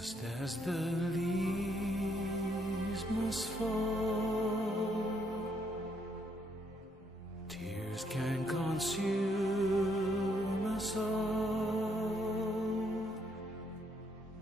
Just as the leaves must fall, tears can consume us all.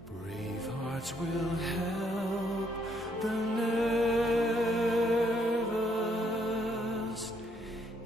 Brave hearts will help the nervous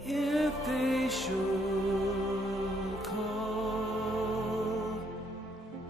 if they should call.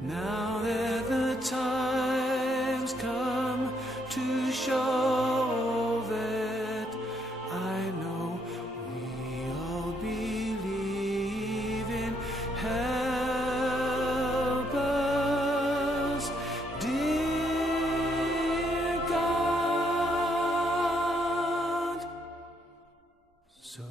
Now that time's come to show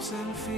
hopes and fears.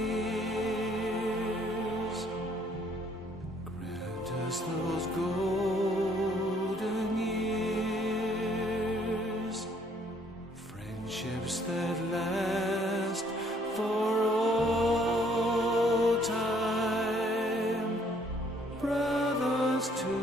Grant us those golden years, friendships that last for all time, brothers to.